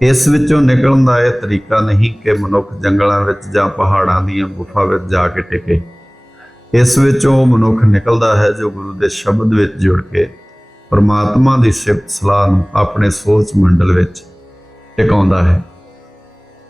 ਇਸ ਵਿੱਚੋਂ ਨਿਕਲਣ ਦਾ ਇਹ ਤਰੀਕਾ ਨਹੀਂ ਕਿ ਮਨੁੱਖ ਜੰਗਲਾਂ ਵਿੱਚ ਜਾਂ ਪਹਾੜਾਂ ਦੀਆਂ ਗੁਫਾ ਵਿੱਚ ਜਾ ਕੇ ਟਿਕੇ। ਇਸ ਵਿੱਚੋਂ ਮਨੁੱਖ ਨਿਕਲਦਾ ਹੈ ਜੋ ਗੁਰੂ ਦੇ ਸ਼ਬਦ ਵਿੱਚ ਜੁੜ ਕੇ ਪਰਮਾਤਮਾ ਦੀ ਸਿਫਤ ਸਲਾਹ ਨੂੰ ਆਪਣੇ ਸੋਚ ਮੰਡਲ ਵਿੱਚ ਟਿਕਾਉਂਦਾ ਹੈ।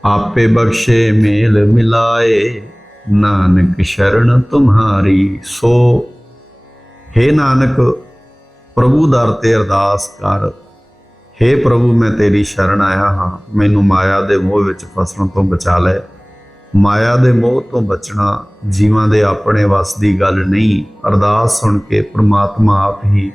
ਆਪੇ ਬਖਸ਼ੇ ਮੇਲ ਮਿਲਾਏ। ਨਾਨਕ ਸ਼ਰਨ ਤੁਮਹਾਰੀ ਸੋ। हे ਨਾਨਕ, ਪ੍ਰਭੂ ਦਰ ਤੇ ਅਰਦਾਸ ਕਰ। हे ਪ੍ਰਭੂ, ਮੈਂ ਤੇਰੀ ਸ਼ਰਨ ਆਇਆ ਹਾਂ। ਮੈਨੂੰ ਮਾਇਆ ਦੇ ਮੋਹ ਵਿੱਚ ਫਸਣ ਤੋਂ ਬਚਾ ਲੈ। ਮਾਇਆ ਦੇ ਮੋਹ ਤੋਂ ਬਚਣਾ ਜੀਵਾਂ ਦੇ ਆਪਣੇ ਵੱਸ ਦੀ ਗੱਲ ਨਹੀਂ। ਅਰਦਾਸ ਸੁਣ ਕੇ ਪ੍ਰਮਾਤਮਾ ਆਪ ਹੀ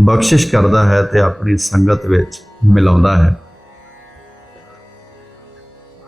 ਬਖਸ਼ਿਸ਼ ਕਰਦਾ ਹੈ ਤੇ ਆਪਣੀ ਸੰਗਤ ਵਿੱਚ ਮਿਲਾਉਂਦਾ ਹੈ।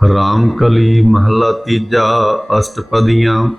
ਰਾਮਕਲੀ ਮਹੱਲਾ ਤੀਜਾ ਅਸ਼ਟਪਦੀਆਂ,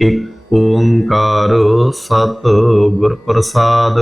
ਇੱਕ ਓੰਕਾਰ ਸਤ ਗੁਰ ਪ੍ਰਸਾਦ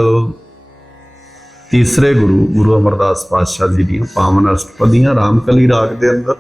ਤੀਸਰੇ ਗੁਰੂ ਗੁਰੂ ਅਮਰਦਾਸ ਪਾਤਸ਼ਾਹ ਜੀ ਦੀਆਂ ਪਾਵਨ ਅਸ਼ਟਪਦੀਆਂ ਰਾਮਕਲੀ ਰਾਗ ਦੇ ਅੰਦਰ।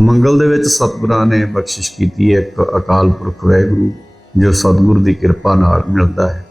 ਮੰਗਲ ਦੇ ਵਿੱਚ ਸਤਿਗੁਰਾਂ ਨੇ ਬਖਸ਼ਿਸ਼ ਕੀਤੀ ਹੈ ਇੱਕ ਅਕਾਲ ਪੁਰਖ ਵਾਹਿਗੁਰੂ, ਜੋ ਸਤਿਗੁਰ ਦੀ ਕਿਰਪਾ ਨਾਲ ਮਿਲਦਾ ਹੈ।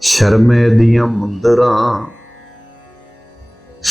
ਸ਼ਰਮੇ ਦੀਆਂ ਮੁੰਦਰਾਂ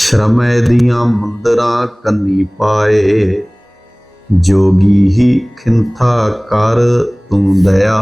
ਸ਼ਰਮੇ ਦੀਆਂ ਮੁੰਦਰਾਂ ਕੰਨੀ ਪਾਏ, ਜੋਗੀ ਹੀ ਖਿੰਥਾ ਕਰ ਤੂੰ ਦਇਆ।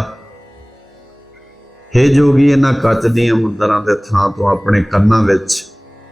ਹੇ ਜੋਗੀ, ਇਹਨਾਂ ਕੱਚ ਦੀਆਂ ਮੁੰਦਰਾਂ ਦੇ ਥਾਂ ਤੋਂ ਆਪਣੇ ਕੰਨਾਂ ਵਿੱਚ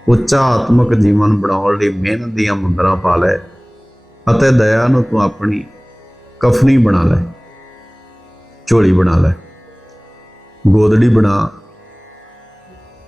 ਉੱਚਾ ਆਤਮਿਕ ਜੀਵਨ ਬਣਾਉਣ ਲਈ ਮਿਹਨਤ ਦੀਆਂ ਮੁੰਦਰਾਂ ਪਾ ਲੈ ਅਤੇ ਦਇਆ ਨੂੰ ਤੂੰ ਆਪਣੀ ਕਫਨੀ ਬਣਾ ਲੈ, ਝੋਲੀ ਬਣਾ ਲੈ, ਗੋਦੜੀ ਬਣਾ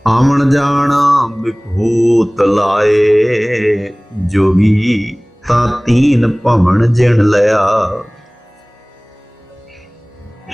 ਆਵਣ ਜਾਣਾ ਬਿਖੂਤ ਲਾਏ, ਜੋਗੀ ਤਾਂ ਤੀਨ ਭਵਨ ਜਿਣ ਲਿਆ।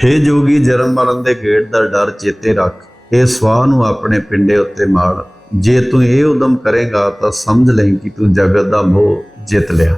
ਹੇ ਜੋਗੀ, ਜਨਮ ਮਰਨ ਦੇ ਗੇੜ ਦਾ ਡਰ ਚੇਤੇ ਰੱਖ। ਇਹ ਸਵਾਹ ਨੂੰ ਆਪਣੇ ਪਿੰਡੇ ਉੱਤੇ ਮਾਰ। ਜੇ ਤੂੰ ਇਹ ਉਦਮ ਕਰੇਗਾ ਤਾਂ ਸਮਝ ਲੈ ਕਿ ਤੂੰ ਜਗਤ ਦਾ ਮੋਹ ਜਿੱਤ ਲਿਆ।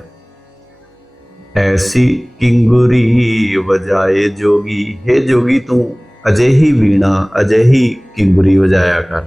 ਐਸੀ ਕਿੰਗੁਰੀ ਵਜਾਏ ਜੋਗੀ। ਹੇ ਜੋਗੀ, ਤੂੰ ਅਜਿਹੀ ਵੀਣਾ, ਅਜਿਹੀ ਕਿੰਗੁਰੀ ਵਜਾਇਆ ਕਰ।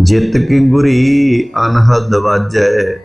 ਜਿਤ ਕਿੰਗੁਰੀ ਅਨਹਦ ਵਾਜੈ,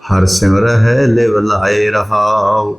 ਹਰ ਸਿਮਰ ਲਿਵ ਲਾਏ ਰਹਾਉ।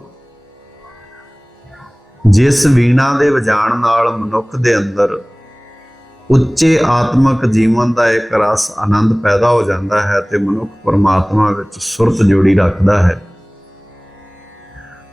ਜਿਸ ਵੀਣਾ ਦੇ ਵਜਾਣ ਨਾਲ ਮਨੁੱਖ ਦੇ ਅੰਦਰ ਉੱਚੇ ਆਤਮਿਕ ਜੀਵਨ ਦਾ ਇੱਕ ਰਸ ਆਨੰਦ ਪੈਦਾ ਹੋ ਜਾਂਦਾ ਹੈ ਤੇ ਮਨੁੱਖ ਪਰਮਾਤਮਾ ਵਿੱਚ ਸੁਰਤ ਜੋੜੀ ਰੱਖਦਾ ਹੈ।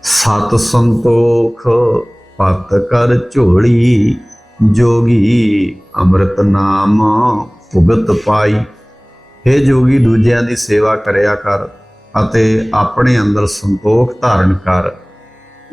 ਸਤ ਸੰਤੋਖ ਪਤ ਕਰ ਝੋਲੀ ਜੋਗੀ ਅੰਮ੍ਰਿਤ ਨਾਮ। ਭੁਗਤ ਪਾਈ। हे ਜੋਗੀ, ਦੂਜਿਆਂ ਦੀ ਸੇਵਾ ਕਰਿਆ ਕਰ ਅਤੇ ਆਪਣੇ ਅੰਦਰ ਸੰਤੋਖ ਧਾਰਨ ਕਰ।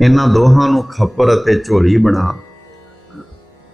ਇਹਨਾਂ ਦੋਹਾਂ ਨੂੰ ਖੱਪਰ ਅਤੇ ਝੋਲੀ ਬਣਾ।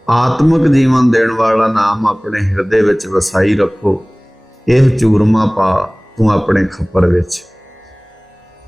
ਆਤਮਿਕ ਜੀਵਨ ਦੇਣ ਵਾਲਾ ਨਾਮ ਆਪਣੇ ਹਿਰਦੇ ਵਿੱਚ ਵਸਾਈ ਰੱਖੋ। ਇਹ ਚੂਰਮਾ ਪਾ ਤੂੰ ਆਪਣੇ ਖੱਪਰ ਵਿੱਚ।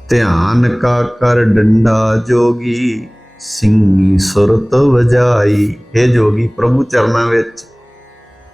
ਧਿਆਨ ਕਾ ਕਰ ਡੰਡਾ ਜੋਗੀ ਸਿੰਘੀ ਸੁਰਤ ਵਜਾਈ। ਇਹ ਜੋਗੀ, ਪ੍ਰਭੂ ਚਰਨਾਂ ਵਿੱਚ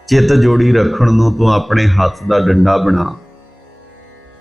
ਚਿੱਤ ਜੋੜੀ ਰੱਖਣ ਨੂੰ ਤੂੰ ਆਪਣੇ ਹੱਥ ਦਾ ਡੰਡਾ ਬਣਾ।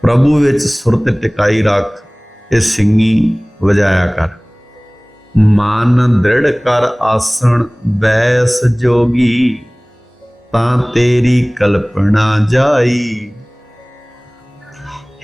ਪ੍ਰਭੂ ਵਿੱਚ ਸੁਰਤ ਟਿਕਾਈ ਰੱਖ ਇਹ ਸਿੰਘੀ ਵਜਾਇਆ ਕਰ। ਮਨ ਦ੍ਰਿੜ ਕਰ ਆਸਣ, ਬੈਸ ਜੋਗੀ, ਤਾਂ ਤੇਰੀ ਕਲਪਨਾ ਜਾਈ।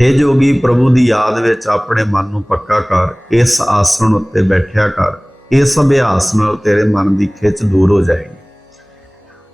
हे ਜੋਗੀ, ਪ੍ਰਭੂ ਦੀ ਯਾਦ ਵਿੱਚ ਆਪਣੇ ਮਨ ਨੂੰ ਪੱਕਾ ਕਰ, ਇਸ ਆਸਣ ਉੱਤੇ ਬੈਠਿਆ ਕਰ। ਇਸ ਅਭਿਆਸ ਨਾਲ ਤੇਰੇ ਮਨ ਦੀ ਖਿੱਚ ਦੂਰ ਹੋ ਜਾਏਗੀ।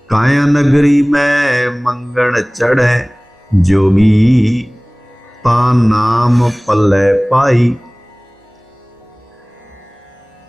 ਕਾਇਆ ਨਗਰੀ ਮੈਂ ਮੰਗਣ ਚੜੈ ਜੋਗੀ ਤਾਂ ਨਾਮ ਪੱਲੇ ਪਾਈ।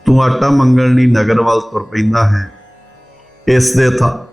ਤੂੰ ਆਟਾ ਮੰਗਣ ਲਈ ਨਗਰ ਵੱਲ ਤੁਰ ਪੈਂਦਾ ਹੈ। ਇਸ ਦੇ ਥਾ,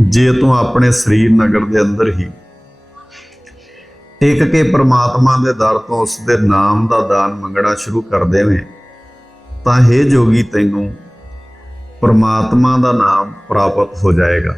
ਜੇ ਤੂੰ ਆਪਣੇ ਸਰੀਰ ਨਗਰ ਦੇ ਅੰਦਰ ਹੀ ਟਿਕ ਕੇ ਪ੍ਰਮਾਤਮਾ ਦੇ ਦਰ ਤੋਂ ਉਸ ਦੇ ਨਾਮ ਦਾ ਦਾਨ ਮੰਗਣਾ ਸ਼ੁਰੂ ਕਰ ਦੇਵੇਂ, ਤਾਂ हे ਜੋਗੀ ਤੈਨੂੰ ਪਰਮਾਤਮਾ ਦਾ ਨਾਮ ਪ੍ਰਾਪਤ ਹੋ ਜਾਏਗਾ।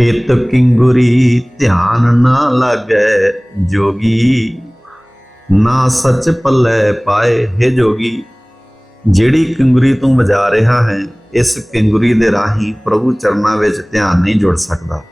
ਇਤ ਕਿੰਗੁਰੀ ਧਿਆਨ ਨਾ ਲਾਗੈ ਜੋਗੀ, ਨਾ ਸੱਚ ਪੱਲੇ ਪਾਏ हे ਜੋਗੀ। ਜਿਹੜੀ ਕਿੰਗੁਰੀ ਤੂੰ ਵਜਾ ਰਿਹਾ ਹੈ, ਇਸ ਕਿੰਗੁਰੀ ਦੇ ਰਾਹੀਂ ਪ੍ਰਭੂ ਚਰਨਾਂ ਵਿੱਚ ਧਿਆਨ ਨਹੀਂ ਜੁੜ ਸਕਦਾ।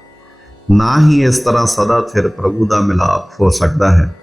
ਨਾ ਹੀ ਇਸ ਤਰ੍ਹਾਂ ਸਦਾ ਸਿਰ ਪ੍ਰਭੂ ਦਾ ਮਿਲਾਪ ਹੋ ਸਕਦਾ ਹੈ।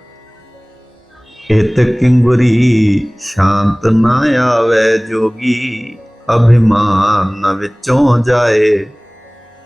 ਇਤ ਕਿੰਗੁਰੀ ਸ਼ਾਂਤ ਨਾ ਆਵੇ ਜੋਗੀ, ਅਭਿਮਾਨ ਵਿੱਚੋਂ ਜਾਏ।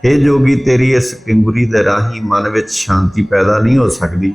हे ਜੋਗੀ, ਤੇਰੀ ਇਸ ਕਿੰਗੁਰੀ ਦੇ ਰਾਹੀਂ ਮਨ ਵਿੱਚ ਸ਼ਾਂਤੀ ਪੈਦਾ ਨਹੀਂ ਹੋ ਸਕਦੀ,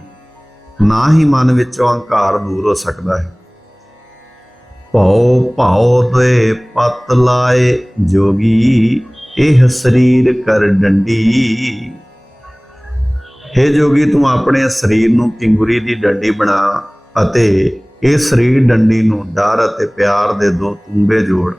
ਨਾ ਹੀ ਮਨ ਵਿੱਚੋਂ ਅਹੰਕਾਰ ਦੂਰ ਹੋ ਸਕਦਾ ਹੈ। ਭਉ ਭਾਉ ਤੇ ਪਤ ਲਾਏ ਜੋਗੀ, ਇਹ ਸਰੀਰ ਕਰ ਡੰਡੀ। हे ਜੋਗੀ, ਤੂੰ ਆਪਣੇ ਸਰੀਰ ਨੂੰ ਕਿੰਗੁਰੀ ਦੀ ਡੰਡੀ ਬਣਾ। ਅਤੇ ਇਹ ਸਰੀਰ ਡੰਡੀ ਨੂੰ ਡਰ ਅਤੇ ਪਿਆਰ ਦੇ ਦੋ ਤੁੰਬੇ ਜੋੜ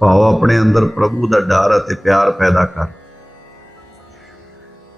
ਭਾਵ ਆਪਣੇ ਅੰਦਰ ਪ੍ਰਭੂ ਦਾ ਡਰ ਅਤੇ ਪਿਆਰ ਪੈਦਾ ਕਰ।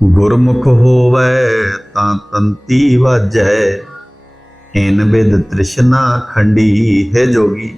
ਗੁਰਮੁਖ ਹੋਵੇ ਤਾਂ ਤੰਤੀ ਵਾਜੈ ਇਨ ਬਿਦ ਤ੍ਰਿਸ਼ਨਾ ਖੰਡੀ ਹੈ ਜੋਗੀ।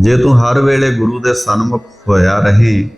ਜੇ ਤੂੰ ਹਰ ਵੇਲੇ ਗੁਰੂ ਦੇ ਸਨਮੁਖ ਹੋਇਆ ਰਹੇ,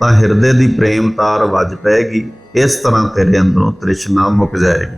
ਤਾਂ ਹਿਰਦੇ ਦੀ ਪ੍ਰੇਮ ਤਾਰ ਵੱਜ ਪਏਗੀ ਇਸ ਤਰ੍ਹਾਂ ਤੇਰੇ ਅੰਦਰੋਂ ਤ੍ਰਿਸ਼ਨਾ ਮੁੱਕ ਜਾਏਗੀ।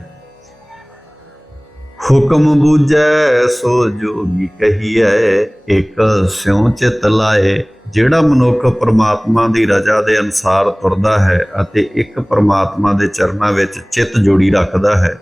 ਹੁਕਮ ਬੂਝੈ, ਸੋ ਜੋਗੀ ਕਹੀਐ ਇਕ ਸਿਉ ਚਿਤ ਲਾਏ। ਜਿਹੜਾ ਮਨੁੱਖ ਪਰਮਾਤਮਾ ਦੀ ਰਜ਼ਾ ਦੇ ਅਨਸਾਰ ਤੁਰਦਾ ਹੈ ਅਤੇ ਇੱਕ ਪਰਮਾਤਮਾ ਦੇ ਚਰਨਾਂ ਵਿੱਚ ਚਿੱਤ ਜੋੜੀ ਰੱਖਦਾ ਹੈ,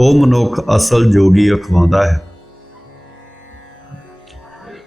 ਉਹ ਮਨੁੱਖ ਅਸਲ ਜੋਗੀ ਅਖਵਾਉਂਦਾ ਹੈ।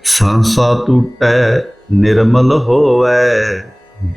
ਸੰਸਾ ਟੂਟੈ, ਨਿਰਮਲ ਹੋਵੇ,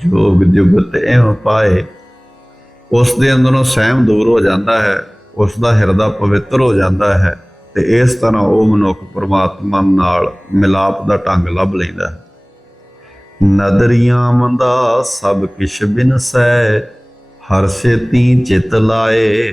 ਜੋਗ ਜੁਗਤ ਐਉ ਪਾਏ। ਉਸ ਦੇ ਅੰਦਰੋਂ ਸਹਿਮ ਦੂਰ ਹੋ ਜਾਂਦਾ ਹੈ। ਉਸ ਦਾ ਹਿਰਦਾ ਪਵਿੱਤਰ ਹੋ ਜਾਂਦਾ ਹੈ ਤੇ ਇਸ ਤਰ੍ਹਾਂ ਉਹ ਮਨੁੱਖ ਪਰਮਾਤਮਾ ਨਾਲ ਮਿਲਾਪ ਦਾ ਢੰਗ ਲੱਭ ਲੈਂਦਾ ਹੈ। ਨਦਰੀਆਂ ਮੰਦਾ ਸਭ ਕਿਛ ਬਿਨਸੈ, ਹਰ ਸੇਤੀ ਚਿਤ ਲਾਏ।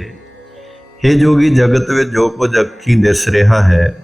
हे ਜੋਗੀ ਜਗਤ ਵਿੱਚ ਜੋ ਕੁਝ ਅੱਖੀਂ ਦਿਸ ਰਿਹਾ ਹੈ,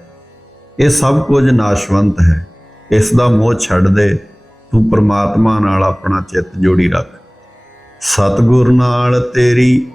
ਇਹ ਸਭ ਕੁਝ ਨਾਸ਼ਵੰਤ ਹੈ। ਇਸ ਦਾ ਮੋਹ ਛੱਡ ਦੇ, ਤੂੰ ਪ੍ਰਮਾਤਮਾ ਨਾਲ ਆਪਣਾ ਚਿੱਤ ਜੋੜੀ ਰੱਖ। ਸਤਿਗੁਰ ਨਾਲ ਤੇਰੀ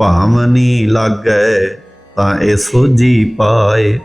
ਭਾਵਨੀ ਲੱਗੈ ਤਾਂ ਇਹ ਸੋਝੀ ਪਾਏ।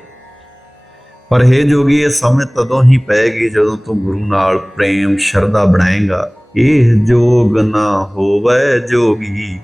ਪਰ ਹੈ ਜੋਗੀ, ਇਹ ਸਮਝ ਤਦੋਂ ਹੀ ਪਏਗੀ ਜਦੋਂ ਤੂੰ ਗੁਰੂ ਨਾਲ ਪ੍ਰੇਮ ਸ਼ਰਧਾ ਬਣਾਏਗਾ। ਇਹ ਜੋਗ ਨਾ ਹੋਵੇ ਜੋਗੀ,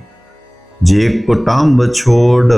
ਜੇ ਕੁਟੰਬ ਛੋੜ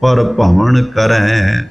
ਪਰ ਭਵਨ ਕਰੈ।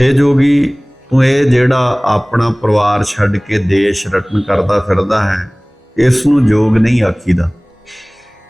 ਹੈ ਜੋਗੀ, ਤੂੰ ਇਹ ਜਿਹੜਾ ਆਪਣਾ ਪਰਿਵਾਰ ਛੱਡ ਕੇ ਦੇਸ਼ ਰਟਨ ਕਰਦਾ ਫਿਰਦਾ ਹੈ, ਇਸ ਨੂੰ ਜੋਗ ਨਹੀਂ ਆਖੀਦਾ।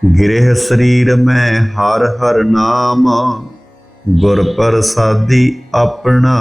ਗਿਰਹ ਸਰੀਰ ਮੈਂ ਹਰ ਹਰ ਨਾਮ, ਗੁਰ ਪ੍ਰਸਾਦੀ ਆਪਣਾ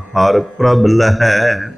ਹਰ ਪ੍ਰਭ ਲਹੈ।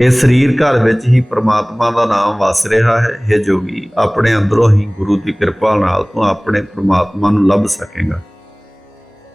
ਇਹ ਸਰੀਰ ਘਰ ਵਿੱਚ ਹੀ ਪ੍ਰਮਾਤਮਾ ਦਾ ਨਾਮ ਵਸ ਰਿਹਾ ਹੈ। ਇਹ ਜੋਗੀ ਆਪਣੇ ਅੰਦਰੋਂ ਹੀ ਗੁਰੂ ਦੀ ਕਿਰਪਾ ਨਾਲ ਤੂੰ ਆਪਣੇ ਪ੍ਰਮਾਤਮਾ ਨੂੰ ਲੱਭ ਸਕੇਗਾ।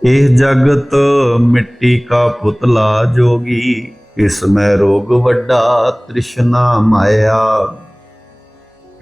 ਇਹ ਜਗਤ ਮਿੱਟੀ ਕਾ ਪੁਤਲਾ ਜੋਗੀ, ਇਸ ਮੈਂ ਰੋਗ ਵੱਡਾ ਤ੍ਰਿਸ਼ਨਾ ਮਾਇਆ।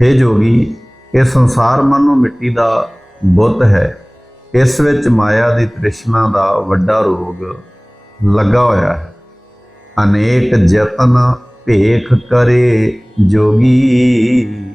हे ਜੋਗੀ, ਇਹ ਸੰਸਾਰ ਮਨੋਂ ਮਿੱਟੀ ਦਾ ਬੁੱਤ ਹੈ। ਇਸ ਵਿੱਚ ਮਾਇਆ ਦੀ ਤ੍ਰਿਸ਼ਨਾ ਦਾ ਵੱਡਾ ਰੋਗ ਲੱਗਾ ਹੋਇਆ ਹੈ। ਅਨੇਕ ਯਤਨ ਭੇਖ ਕਰੇ ਜੋਗੀ।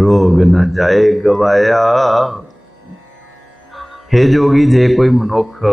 ਰੋਗ ਨਾ ਜਾਏ ਗਵਾਇਆ। हे ਜੋਗੀ, ਜੇ ਕੋਈ ਮਨੁੱਖ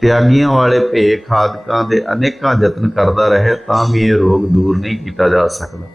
ਤਿਆਗੀਆਂ ਵਾਲੇ ਭੇਖ ਆਦਿਕਾਂ ਦੇ ਅਨੇਕਾਂ ਯਤਨ ਕਰਦਾ ਰਹੇ, ਤਾਂ ਵੀ ਇਹ ਰੋਗ ਦੂਰ ਨਹੀਂ ਕੀਤਾ ਜਾ ਸਕਦਾ।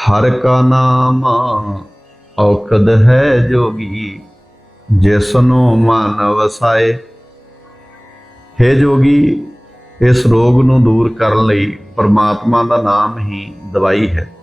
ਹਰ ਕਾ ਨਾਮ ਔਖਦ ਹੈ ਜੋਗੀ ਜਿਸ ਨੂੰ ਮਨ ਵਸਾਏ। हे ਜੋਗੀ, ਇਸ ਰੋਗ ਨੂੰ ਦੂਰ ਕਰਨ ਲਈ ਪਰਮਾਤਮਾ ਦਾ ਨਾਮ ਹੀ ਦਵਾਈ ਹੈ।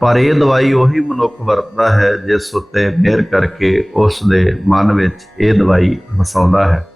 ਪਰ ਇਹ ਦਵਾਈ ਉਹੀ ਮਨੁੱਖ ਵਰਤਦਾ ਹੈ, ਜਿਸ ਉੱਤੇ ਮਿਹਰ ਕਰਕੇ ਉਸ ਦੇ ਮਨ ਵਿੱਚ ਇਹ ਦਵਾਈ ਵਸਾਉਂਦਾ ਹੈ।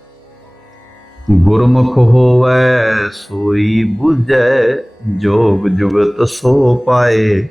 ਗੁਰਮੁਖ ਹੋਵੇ, ਸੋਈ 부ਝੈ ਜੋਗ ਜੁਗਤ ਸੋ ਪਾਏ।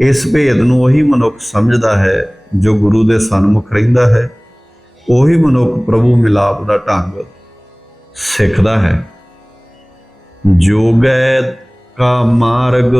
ਇਸ ਭੇਦ ਨੂੰ ਉਹੀ ਮਨੁੱਖ ਸਮਝਦਾ ਹੈ, ਜੋ ਗੁਰੂ ਦੇ ਸਨਮੁਖ ਰਹਿੰਦਾ ਹੈ। ਉਹੀ ਮਨੁੱਖ ਪ੍ਰਭੂ ਮਿਲਾਪ ਦਾ ਢੰਗ ਸਿੱਖਦਾ ਹੈ। ਜੋਗੈ ਕਾ ਮਾਰਗ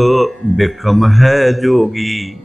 ਬਿਖਮ ਹੈ ਜੋਗੀ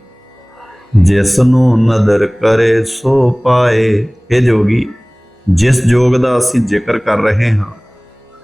ਜਿਸ ਨੂੰ ਨਦਰ ਕਰੇ ਸੋ ਪਾਏ। ਇਹ ਜੋਗੀ ਜਿਸ ਯੋਗ ਦਾ ਅਸੀਂ ਜ਼ਿਕਰ ਕਰ ਰਹੇ ਹਾਂ,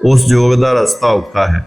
ਉਸ ਯੋਗ ਦਾ ਰਸਤਾ ਔਖਾ ਹੈ।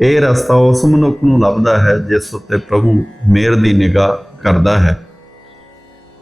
ਇਹ ਰਸਤਾ ਉਸ ਮਨੁੱਖ ਨੂੰ ਲੱਭਦਾ ਹੈ, ਜਿਸ ਉੱਤੇ ਪ੍ਰਭੂ ਮਿਹਰ ਦੀ ਨਿਗਾਹ ਕਰਦਾ ਹੈ।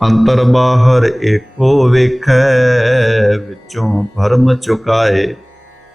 ਅੰਤਰ ਬਾਹਰ ਏਕੋ ਵੇਖੈ, ਵਿੱਚੋਂ ਭਰਮ ਚੁਕਾਏ।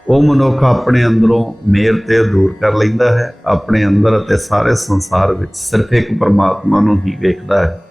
ਉਹ ਮਨੁੱਖ ਆਪਣੇ ਅੰਦਰੋਂ ਮੇਰ ਤੇ ਦੂਰ ਕਰ ਲੈਂਦਾ ਹੈ, ਆਪਣੇ ਅੰਦਰ ਅਤੇ ਸਾਰੇ ਸੰਸਾਰ ਵਿੱਚ ਸਿਰਫ ਇੱਕ ਪਰਮਾਤਮਾ ਨੂੰ ਹੀ ਵੇਖਦਾ ਹੈ।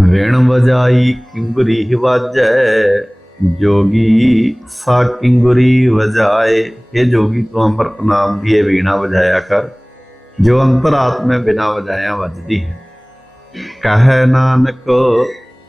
ਵਿਣ ਵਜਾਈ ਕਿੰਗਰੀ ਵਾਜੈ, ਜੋਗੀ ਸਾ ਕਿੰਗਰੀ ਵਜਾਏ। ਇਹ ਜੋਗੀ, ਤੂੰ ਅੰਮ੍ਰਿਤ ਨਾਮ ਦੀ ਇਹ ਵੀਣਾ ਵਜਾਇਆ ਕਰ। ਜੋ ਅੰਤਰਾਤਮੇ ਬਿਨਾ ਵਜਾਇਆ ਵੱਜਦੀ ਹੈ। ਕਹੈ ਨਾਨਕ,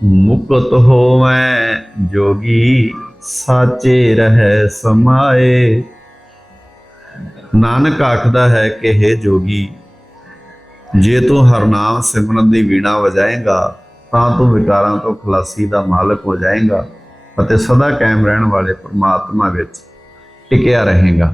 ਮੁਕਤ ਹੋਵੈ, ਜੋਗੀ ਸਾਚੇ ਰਹਿ ਸਮਾਏ। ਨਾਨਕ ਆਖਦਾ ਹੈ ਕਿ हे ਜੋਗੀ, ਜੇ ਤੂੰ ਹਰਨਾਮ ਸਿਮਰਨ ਦੀ ਵੀਣਾ ਵਜਾਏਗਾ ਤਾਂ ਤੂੰ ਵਿਕਾਰਾਂ ਤੋਂ ਖਲਾਸੀ ਦਾ ਮਾਲਕ ਹੋ ਜਾਏਗਾ ਅਤੇ ਸਦਾ ਕਾਇਮ ਰਹਿਣ ਵਾਲੇ ਪਰਮਾਤਮਾ ਵਿੱਚ ਟਿਕਿਆ ਰਹੇਗਾ।